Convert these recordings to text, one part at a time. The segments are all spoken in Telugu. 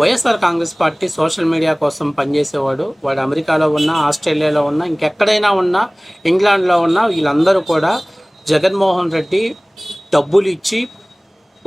Y S R Congress party social media కోసం పనిచేసేవాడు. వాడు అమెరికాలో ఉన్నా ఆస్ట్రేలియాలో ఉన్నా ఇంకెక్కడైనా ఉన్నా ఇంగ్లాండ్లో ఉన్నా వీళ్ళందరూ కూడా జగన్మోహన్ రెడ్డి డబ్బులు ఇచ్చి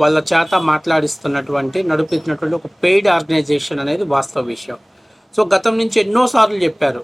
వాళ్ళ చేత మాట్లాడిస్తున్నటువంటి నడిపిస్తున్నటువంటి ఒక పెయిడ్ ఆర్గనైజేషన్ అనేది వాస్తవ విషయం. సో గతం నుంచి ఎన్నోసార్లు చెప్పారు.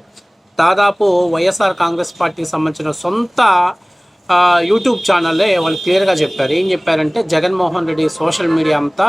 దాదాపు వైఎస్ఆర్ కాంగ్రెస్ పార్టీకి సంబంధించిన సొంత యూట్యూబ్ ఛానల్లే వాళ్ళు క్లియర్గా చెప్పారు. ఏం చెప్పారంటే జగన్మోహన్ రెడ్డి సోషల్ మీడియా అంతా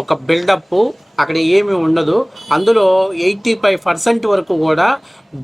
ఒక బిల్డప్ అక్కడ ఏమీ ఉండదు. అందులో ఎయిటీ ఫైవ్ పర్సెంట్ వరకు కూడా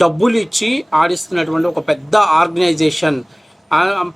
డబ్బులు ఇచ్చి ఆడిస్తున్నటువంటి ఒక పెద్ద ఆర్గనైజేషన్.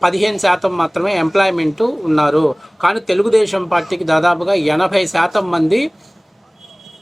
పదిహేను శాతం మాత్రమే ఎంప్లాయ్మెంట్ ఉన్నారు. కానీ తెలుగుదేశం పార్టీకి దాదాపుగా ఎనభై శాతం మంది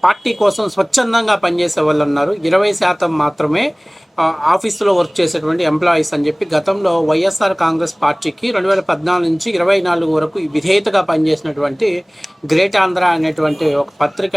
పార్టీ కోసం స్వచ్ఛందంగా పనిచేసే వాళ్ళు ఉన్నారు. ఇరవై శాతం మాత్రమే ఆఫీసులో వర్క్ చేసేటువంటి ఎంప్లాయీస్ అని చెప్పి గతంలో వైఎస్ఆర్ కాంగ్రెస్ పార్టీకి రెండు వేల పద్నాలుగు నుంచి ఇరవై నాలుగు వరకు విధేయతగా పనిచేసినటువంటి గ్రేట్ ఆంధ్ర అనేటువంటి ఒక పత్రిక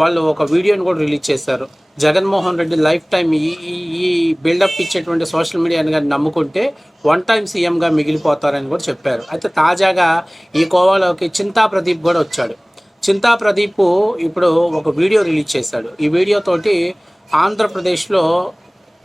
వాళ్ళు ఒక వీడియోని కూడా రిలీజ్ చేశారు. జగన్మోహన్ రెడ్డి లైఫ్ టైం ఈ ఈ ఈ బిల్డప్ ఇచ్చేటువంటి సోషల్ మీడియాని కానీ నమ్ముకుంటే వన్ టైం సీఎంగా మిగిలిపోతారని కూడా చెప్పారు. అయితే తాజాగా ఈ కోవాలోకి చింతా ప్రదీప్ కూడా వచ్చాడు. చింతా ప్రదీప్ ఇప్పుడు ఒక వీడియో రిలీజ్ చేశాడు. ఈ వీడియోతోటి ఆంధ్రప్రదేశ్లో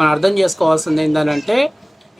మనం అర్థం చేసుకోవాల్సింది ఏంటంటే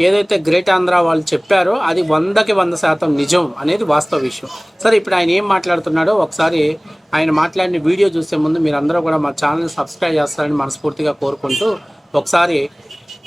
ఏదైతే గ్రేట్ ఆంధ్ర వాళ్ళు చెప్పారో అది వందకి వంద శాతం నిజం అనేది వాస్తవ విషయం. సరే ఇప్పుడు ఆయన ఏం మాట్లాడుతున్నాడో ఒకసారి ఆయన మాట్లాడిన వీడియో చూసే ముందు మీరు అందరూ కూడా మా ఛానల్ని సబ్స్క్రైబ్ చేస్తారని మనస్ఫూర్తిగా కోరుకుంటూ ఒకసారి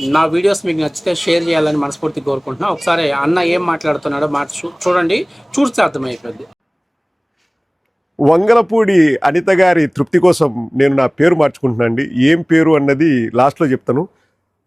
నా వీడియోస్ మీకు నచ్చితే షేర్ చేయాలని మనస్ఫూర్తిగా కోరుకుంటున్నా. ఒకసారి అన్న ఏం మాట్లాడుతున్నాడో మాట చూ- చూడండి. చూస్తే అర్థమైపోద్ది. వంగలపూడి అనిత గారి తృప్తి కోసం నేను నా పేరు మార్చుకుంటున్నాను అండి ఏం పేరు అన్నది లాస్ట్లో చెప్తాను.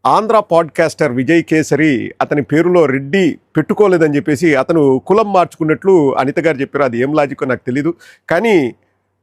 ఆంధ్ర పాడ్కాస్టర్ విజయ్ కేసరి అతని పేరులో రెడ్డి పెట్టుకోలేదని చెప్పేసి అతను కులం మార్చుకున్నట్లు అనిత గారు చెప్పారు. అది ఏం లాజికో నాకు తెలీదు. కానీ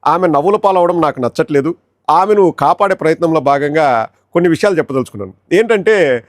ఆమె నవ్వుల పాలవడం నాకు నచ్చట్లేదు. ఆమెను కాపాడే ప్రయత్నంలో భాగంగా కొన్ని విషయాలు చెప్పదలుచుకున్నాను. ఏంటంటే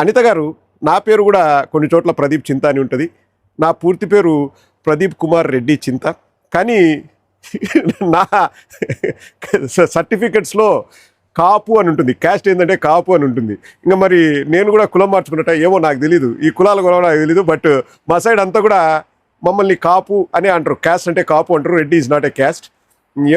అనిత గారు నా పేరు కూడా కొన్ని చోట్ల ప్రదీప్ చింత అని ఉంటుంది. నా పూర్తి పేరు ప్రదీప్ కుమార్ రెడ్డి చింత. కానీ నా సర్టిఫికెట్స్లో కాపు అని ఉంటుంది. క్యాస్ట్ ఏంటంటే కాపు అని ఉంటుంది. ఇంకా మరి నేను కూడా కులం మార్చుకున్నట్ట ఏమో నాకు తెలియదు ఈ కులాల కూడా నాకు తెలియదు బట్ మా సైడ్ అంతా కూడా మమ్మల్ని కాపు అని అంటారు. క్యాస్ట్ అంటే కాపు అంటారు. Reddy is not a caste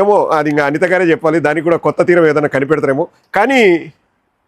ఏమో అది ఇంకా అనిత గారే చెప్పాలి. దానికి కూడా కొత్త తీరం ఏదైనా కనిపెడతారేమో. కానీ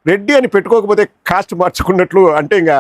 రెడ్డి అని పెట్టుకోకపోతే కాస్ట్ మార్చుకున్నట్లు అంటే ఇంకా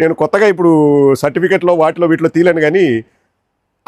నేను కొత్తగా ఇప్పుడు సర్టిఫికెట్లో వాటిలో వీటిలో తీలేను కానీ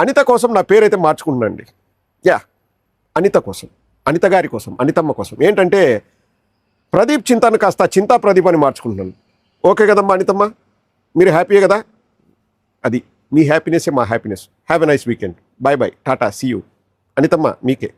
అనిత కోసం నా పేరైతే మార్చుకుంటున్నానండి. యా అనిత కోసం. అనిత గారి కోసం అనితమ్మ కోసం. ఏంటంటే ప్రదీప్ చింతను కాస్త చింతా ప్రదీప్ అని మార్చుకుంటున్నాను. ఓకే కదమ్మా అనితమ్మ? మీరు హ్యాపీయే కదా? అది మీ హ్యాపీనెస్సే మా happiness. Have a nice weekend bye bye tata see you అనితమ్మ మీకే.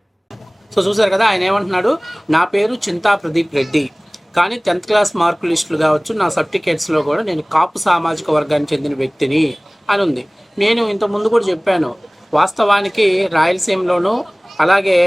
సో చూసారు కదా ఆయన ఏమంటున్నాడు? నా పేరు చింతా ప్రదీప్ రెడ్డి. కానీ టెన్త్ క్లాస్ మార్కు లిస్టులు కావచ్చు నా సర్టిఫికేట్స్లో కూడా నేను కాపు సామాజిక వర్గానికి చెందిన వ్యక్తిని అని ఉంది. నేను ఇంత ముందు కూడా చెప్పాను వాస్తవానికి రాయలసీమలోనూ అలాగే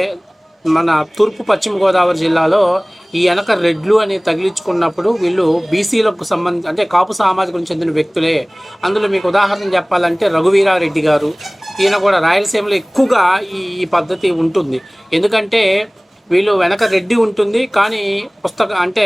మన తూర్పు పశ్చిమ గోదావరి జిల్లాలో ఈ వెనక రెడ్లు అని తగిలించుకున్నప్పుడు వీళ్ళు బీసీలకు సంబంధించి అంటే కాపు సామాజికం చెందిన వ్యక్తులే. అందులో మీకు ఉదాహరణ చెప్పాలంటే రఘువీరారెడ్డి గారు. ఈయన కూడా రాయలసీమలో ఎక్కువగా ఈ పద్ధతి ఉంటుంది. ఎందుకంటే వీళ్ళు వెనక రెడ్డి ఉంటుంది కానీ పుస్తక అంటే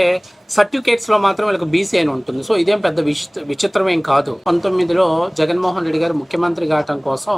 సర్టిఫికేట్స్లో మాత్రం వీళ్ళకి బీసీ అని ఉంటుంది. సో ఇదేం పెద్ద విచిత్ర విచిత్రమేం కాదు. పంతొమ్మిదిలో జగన్మోహన్ రెడ్డి గారు ముఖ్యమంత్రి కావటం కోసం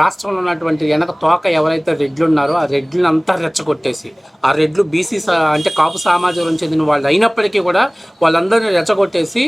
రాష్ట్రంలో ఉన్నటువంటి వెనక తోక ఎవరైతే రెడ్లు ఉన్నారో ఆ రెడ్లను అంతా రెచ్చగొట్టేసి ఆ రెడ్లు బీసీ అంటే కాపు సామాజికం చెందిన వాళ్ళు అయినప్పటికీ కూడా వాళ్ళందరినీ రెచ్చగొట్టేసి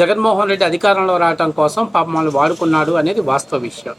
జగన్మోహన్ రెడ్డి అధికారంలో రావటం కోసం పాపం వాళ్ళు వాడుకున్నాడు అనేది వాస్తవ విషయం.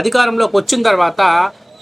అధికారంలోకి వచ్చిన తర్వాత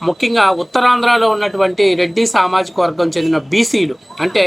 ముఖ్యంగా ఉత్తరాంధ్రలో ఉన్నటువంటి రెడ్డి సామాజిక వర్గం చెందిన బీసీలు అంటే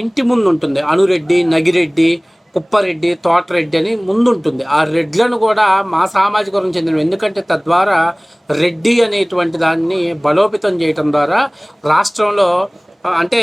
ఇంటి ముందు ఉంటుంది అనురెడ్డి నగిరెడ్డి కుప్పారెడ్డి తోటరెడ్డి అని ముందు ఉంటుంది ఆ రెడ్లను కూడా మా సామాజిక వర్గం చెందిన ఎందుకంటే తద్వారా రెడ్డి అనేటువంటి దాన్ని బలోపేతం చేయటం ద్వారా రాష్ట్రంలో అంటే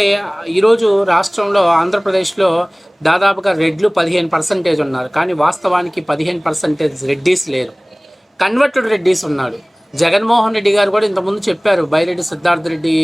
ఈరోజు రాష్ట్రంలో ఆంధ్రప్రదేశ్లో దాదాపుగా రెడ్లు పదిహేను పర్సెంటేజ్ ఉన్నారు. కానీ వాస్తవానికి పదిహేను పర్సెంటేజ్ రెడ్డీస్ లేరు. కన్వర్టెడ్ రెడ్డీస్ ఉన్నాడు. జగన్మోహన్ రెడ్డి గారు కూడా ఇంతకుముందు చెప్పారు బైరెడ్డి సిద్ధార్థ రెడ్డి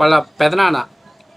వాళ్ళ పెదనాన్న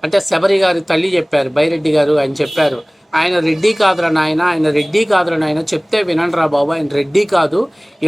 అంటే శబరి గారి తల్లి చెప్పారు బైరెడ్డి గారు ఆయన చెప్పారు. ఆయన రెడ్డి కాదురా నాయన ఆయన రెడ్డి కాదురా నాయన చెప్తే వినండిరా బాబు ఆయన రెడ్డి కాదు.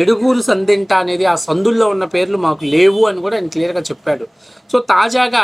ఎడుగూరు సందింట అనేది ఆ సందుల్లో ఉన్న పేర్లు మాకు లేవు అని కూడా ఆయన క్లియర్గా చెప్పాడు. సో తాజాగా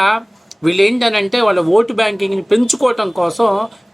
వీళ్ళు ఏంటనంటే వాళ్ళ ఓటు బ్యాంకింగ్ని పెంచుకోవటం కోసం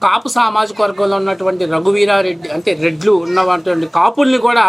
కాపు సామాజిక వర్గంలో ఉన్నటువంటి రఘువీరారెడ్డి అంటే రెడ్లు ఉన్నటువంటి కాపుల్ని కూడా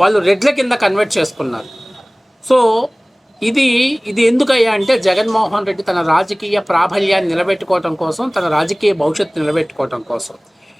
వాళ్ళు రెడ్ల కింద కన్వర్ట్ చేసుకున్నారు. సో ఇది ఇది ఎందుకయ్యా అంటే జగన్మోహన్ రెడ్డి తన రాజకీయ ప్రాబల్యాన్ని నిలబెట్టుకోవటం కోసం తన రాజకీయ భవిష్యత్తు నిలబెట్టుకోవటం కోసం.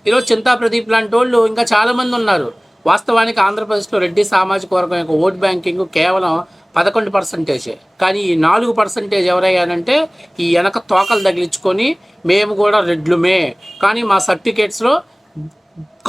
ఈరోజు చింతా ప్రదీప్ లాంటి వాళ్ళు ఇంకా చాలామంది ఉన్నారు. వాస్తవానికి ఆంధ్రప్రదేశ్లో రెడ్డి సామాజిక వర్గం యొక్క ఓట్ బ్యాంకింగ్ కేవలం పదకొండు పర్సెంటేజే. కానీ ఈ నాలుగు పర్సెంటేజ్ ఎవరయ్యానంటే ఈ వెనక తోకలు తగిలించుకొని మేము కూడా రెడ్లుమే. కానీ మా సర్టిఫికేట్స్లో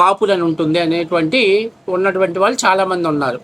కాపులని ఉంటుంది అనేటువంటి ఉన్నటువంటి వాళ్ళు చాలామంది ఉన్నారు.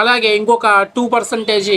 అలాగే ఇంకొక టూ పర్సంటేజ్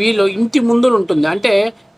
వీళ్ళు ఇంటి ముందు ఉంటుంది. అంటే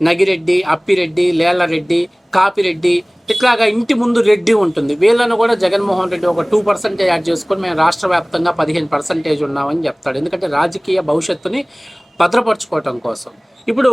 నగిరెడ్డి అప్పిరెడ్డి లేళ్ళరెడ్డి కాపిరెడ్డి ఇట్లాగా ఇంటి ముందు రెడ్డి ఉంటుంది. వీళ్ళను కూడా జగన్మోహన్ రెడ్డి ఒక టూ పర్సెంటేజ్ యాడ్ చేసుకొని మేము రాష్ట్ర వ్యాప్తంగా పదిహేను పర్సెంటేజ్ ఉన్నామని చెప్తాడు. ఎందుకంటే రాజకీయ భవిష్యత్తుని భద్రపరచుకోవటం కోసం. ఇప్పుడు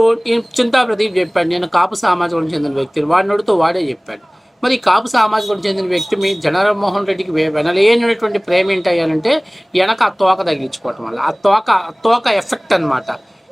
చింతా ప్రదీప్ చెప్పాడు నేను కాపు సామాజికం చెందిన వ్యక్తిని. వాడిని అడుగుతూ వాడే చెప్పాడు. మరి కాపు సామాజికం చెందిన వ్యక్తి మీ జగన్మోహన్ రెడ్డికి వే- వెనలేనటువంటి ప్రేమ ఏంటయ్యానంటే వెనక ఆ తోక తగిలించుకోవటం వల్ల. ఆ తోక ఆ తోక ఎఫెక్ట్ అనమాట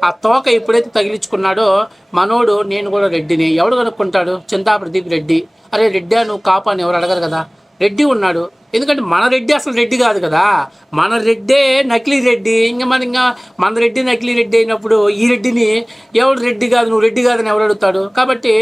ఆ తోక ఎప్పుడైతే తగిలించుకున్నాడో మనోడు నేను కూడా రెడ్డిని. ఎవడు కనుక్కుంటాడు? చింతా ప్రదీప్ రెడ్డి. అరే రెడ్డా నువ్వు కాపు అని ఎవరు అడగరు కదా? రెడ్డి ఉన్నాడు. ఎందుకంటే మన రెడ్డి అసలు రెడ్డి కాదు కదా. మన రెడ్డే నకిలీ రెడ్డి. ఇంకా మన ఇంకా మన రెడ్డి నకిలీ రెడ్డి అయినప్పుడు ఈ రెడ్డిని ఎవడు రెడ్డి కాదు నువ్వు రెడ్డి కాదని ఎవడు అడుగుతాడు? కాబట్టి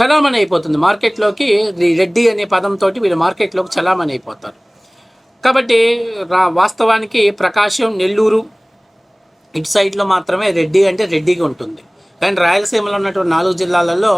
చలామణి అయిపోతుంది మార్కెట్లోకి. రెడ్డి అనే పదంతో వీళ్ళు మార్కెట్లోకి చలామణి అయిపోతారు కాబట్టి రా వాస్తవానికి ప్రకాశం నెల్లూరు ఇటు సైడ్లో మాత్రమే రెడ్డి అంటే రెడ్డిగా ఉంటుంది. కానీ రాయలసీమలో ఉన్నటువంటి నాలుగు జిల్లాలలో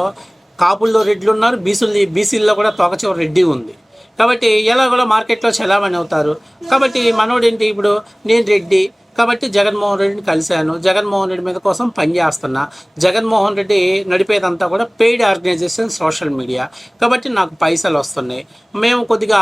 కాపుల్లో రెడ్లు ఉన్నారు. బీసీలు బీసీల్లో కూడా తోకచివరి రెడ్డి ఉంది. కాబట్టి ఎలా కూడా మార్కెట్లో చలామణి అవుతారు. కాబట్టి మనోడేంటి ఇప్పుడు నేను రెడ్డి కాబట్టి జగన్మోహన్ రెడ్డిని కలిశాను. జగన్మోహన్ రెడ్డి మీద కోసం పనిచేస్తున్నా జగన్మోహన్ రెడ్డి నడిపేదంతా కూడా పెయిడ్ ఆర్గనైజేషన్ సోషల్ మీడియా కాబట్టి నాకు పైసలు వస్తున్నాయి. మేము కొద్దిగా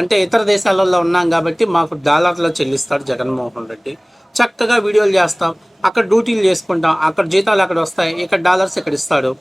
అంటే ఇతర దేశాలలో ఉన్నాం కాబట్టి మాకు డాలర్లో చెల్లిస్తాడు జగన్మోహన్ రెడ్డి. చక్కగా వీడియోలు చేస్తాం. అక్కడ డ్యూటీలు చేసుకుంటాం. అక్కడ జీతాలు అక్కడ వస్తాయి. ఇక్కడ డాలర్స్ ఇక్కడ ఇస్తాడు.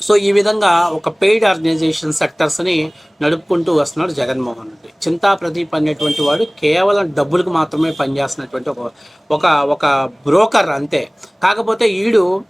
సో ఈ విధంగా ఒక పెయిడ్ ఆర్గనైజేషన్ సెక్టర్స్ని నడుపుకుంటూ వస్తున్నాడు జగన్మోహన్ రెడ్డి. చింతా ప్రదీప్ అనేటువంటి వాడు కేవలం డబ్బులకు మాత్రమే పనిచేస్తున్నటువంటి ఒక ఒక ఒక బ్రోకర్ అంతే. కాకపోతే ఈడు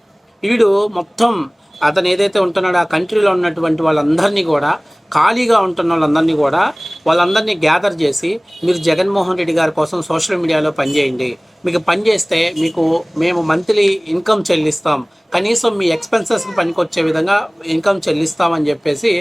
ఈడు మొత్తం అతను ఏదైతే ఉంటున్నాడో ఆ కంట్రీలో ఉన్నటువంటి వాళ్ళందరినీ కూడా ఖాళీగా ఉంటున్న వాళ్ళందరినీ కూడా వాళ్ళందరినీ గ్యాదర్ చేసి మీరు జగన్మోహన్ రెడ్డి గారి కోసం సోషల్ మీడియాలో పనిచేయండి. మీకు పనిచేస్తే మీకు మేము మంత్లీ ఇన్కమ్ చెల్లిస్తాం. కనీసం మీ ఎక్స్పెన్సెస్కి పనికొచ్చే విధంగా ఇన్కమ్ చెల్లిస్తామని చెప్పేసి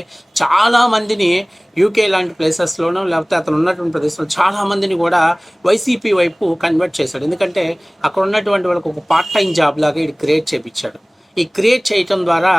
చాలామందిని యూకే లాంటి ప్లేసెస్లోనూ లేకపోతే అతను ఉన్నటువంటి ప్రదేశంలో చాలామందిని కూడా వైసీపీ వైపు కన్వర్ట్ చేశాడు. ఎందుకంటే అక్కడ ఉన్నటువంటి వాళ్ళకి ఒక పార్ట్ టైం జాబ్ లాగా ఇది క్రియేట్ చేయించాడు ఈ క్రియేట్ చేయటం ద్వారా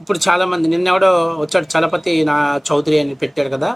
ఇప్పుడు చాలామంది నిన్నెవడో వచ్చాడు చలపతి నా చౌదరి అని పెట్టాడు కదా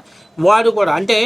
వాడు కూడా అంటే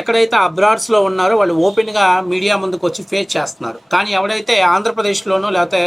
ఎక్కడైతే అబ్రాడ్స్లో ఉన్నారో వాళ్ళు ఓపెన్గా మీడియా ముందుకు వచ్చి ఫేస్ చేస్తున్నారు. కానీ ఎవడైతే ఆంధ్రప్రదేశ్లోనో లేకపోతే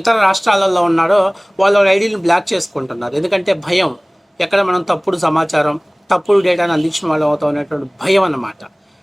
ఇతర రాష్ట్రాలలో ఉన్నారో వాళ్ళ ఐడీని బ్లాక్ చేసుకుంటున్నారు. ఎందుకంటే భయం. ఎక్కడ మనం తప్పుడు సమాచారం తప్పుడు డేటాను అందించిన వాళ్ళు అవుతాం అనేటువంటి భయం అన్నమాట.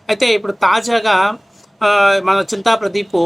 అయితే ఇప్పుడు తాజాగా మన చింతా ప్రదీప్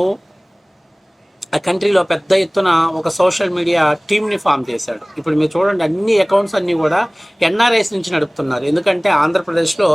ఆ కంట్రీలో పెద్ద ఎత్తున ఒక సోషల్ మీడియా టీమ్ని ఫామ్ చేశాడు. ఇప్పుడు మీరు చూడండి అన్ని అకౌంట్స్ అన్నీ కూడా ఎన్ఆర్ఐస్ నుంచి నడుపుతున్నారు. ఎందుకంటే ఆంధ్రప్రదేశ్లో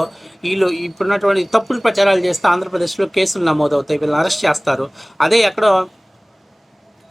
వీళ్ళు ఇప్పుడున్నటువంటి తప్పుడు ప్రచారాలు చేస్తే ఆంధ్రప్రదేశ్లో కేసులు నమోదవుతాయి వీళ్ళని అరెస్ట్ చేస్తారు. అదే ఎక్కడో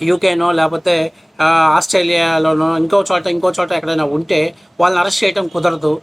యూకేనో లేకపోతే ఆస్ట్రేలియాలోనో ఇంకో చోట ఇంకో చోట ఎక్కడైనా ఉంటే వాళ్ళని అరెస్ట్ చేయడం కుదరదు.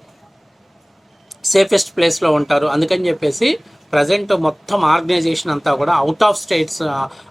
సేఫెస్ట్ ప్లేస్లో ఉంటారు. అందుకని చెప్పేసి ప్రజెంట్ మొత్తం ఆర్గనైజేషన్ అంతా కూడా out of states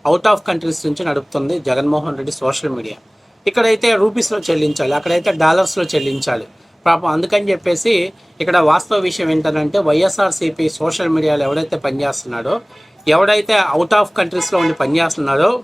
out of countries నుంచి నడుపుతుంది జగన్మోహన్ రెడ్డి సోషల్ మీడియా ఇక్కడైతే రూపీస్లో చెల్లించాలి అక్కడైతే డాలర్స్లో చెల్లించాలి. పాపం అందుకని చెప్పేసి ఇక్కడ వాస్తవ విషయం ఏంటంటే వైఎస్ఆర్సీపీ సోషల్ మీడియాలో ఎవడైతే పనిచేస్తున్నాడో ఎవడైతే అవుట్ ఆఫ్ కంట్రీస్లో ఉండి పనిచేస్తున్నాడో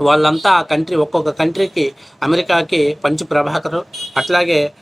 వాళ్ళంతా ఆ కంట్రీ ఒక్కొక్క కంట్రీకి అమెరికాకి పంచు ప్రభాకర్ అట్లాగే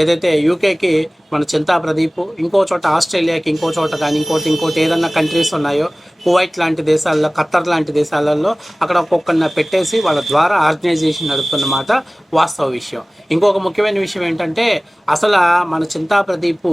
ఏదైతే యూకేకి మన చింతా ప్రదీప్ ఇంకో చోట ఆస్ట్రేలియాకి ఇంకో చోట కానీ ఇంకోటి ఇంకోటి ఏదన్నా కంట్రీస్ ఉన్నాయో కువైట్ లాంటి దేశాల్లో ఖత్తర్ లాంటి దేశాలలో అక్కడ ఒక్కొక్కరిని పెట్టేసి వాళ్ళ ద్వారా ఆర్గనైజేషన్ నడుపుతున్నమాట వాస్తవ విషయం. ఇంకొక ముఖ్యమైన విషయం ఏంటంటే అసలు మన చింతా ప్రదీప్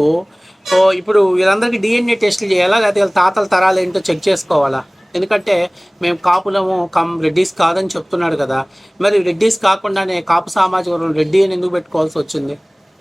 ఓ ఇప్పుడు వీళ్ళందరికీ డిఎన్ఏ టెస్టులు చేయాలా? లేకపోతే వీళ్ళ తాతల తరాలు ఏంటో చెక్ చేసుకోవాలా? ఎందుకంటే మేము కాపులము కమ్ రెడ్డీస్ కాదని చెప్తున్నాడు కదా. మరి రెడ్డీస్ కాకుండానే కాపు సామాజిక వర్గం రెడ్డి అని ఎందుకు పెట్టుకోవాల్సి వచ్చింది?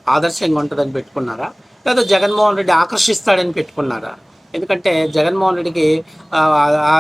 ఆదర్శంగా ఉంటుందని పెట్టుకున్నారా? లేదా జగన్మోహన్ రెడ్డి ఆకర్షిస్తాడని పెట్టుకున్నారా? ఎందుకంటే జగన్మోహన్ రెడ్డికి ఆ,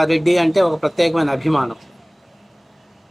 రెడ్డి అంటే ఒక ప్రత్యేకమైన అభిమానం.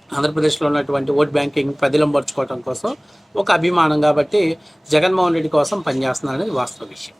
ఆంధ్రప్రదేశ్లో ఉన్నటువంటి ఓట్ బ్యాంకింగ్ పదిలంపరుచుకోవడం కోసం ఒక అభిమానం కాబట్టి జగన్మోహన్ రెడ్డి కోసం పనిచేస్తున్నారు అనేది వాస్తవ విషయం.